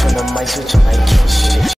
from the mic switch on like shit.